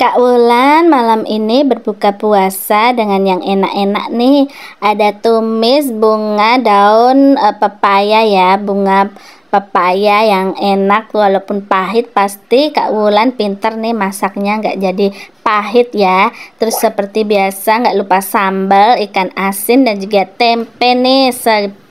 Kak Wulan malam ini berbuka puasa dengan yang enak-enak nih. Ada tumis bunga daun uh, pepaya ya, bunga pepaya yang enak walaupun pahit. Pasti Kak Wulan pinter nih masaknya nggak jadi pahit ya. Terus seperti biasa nggak lupa sambal ikan asin dan juga tempe nih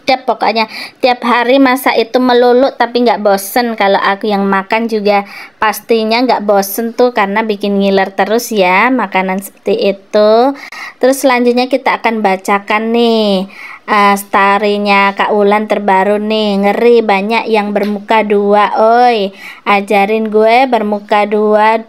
sedap. Pokoknya tiap hari masak itu melulu tapi nggak bosen. Kalau aku yang makan juga pastinya nggak bosen tuh karena bikin ngiler terus ya makanan seperti itu. Terus selanjutnya kita akan bacakan nih uh, starinya Kak Wulan terbaru nih. Ngeri banyak yang bermuka dua oi. Ajarin gue bermuka dua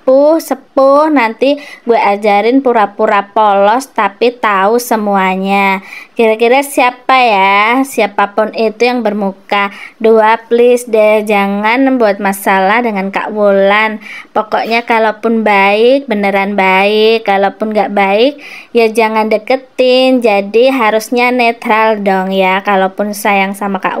sepuh sepuh nanti gue ajarin pura-pura polos tapi tahu semuanya. Kira-kira siapa ya? Siapa pun itu yang bermuka. Dua please deh jangan membuat masalah dengan Kak Wulan. Pokoknya kalaupun baik beneran baik. Kalaupun gak baik ya jangan deketin. Jadi harusnya netral dong ya. Kalaupun sayang sama Kak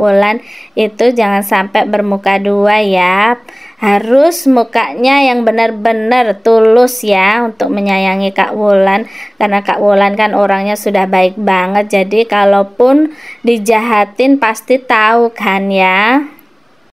Wulan itu jangan sampai bermuka dua ya harus mukanya yang benar-benar tulus ya untuk menyayangi Kak Wulan. Karena Kak Wulan kan orangnya sudah baik banget. Jadi kalaupun dijahatin pasti tahu kan ya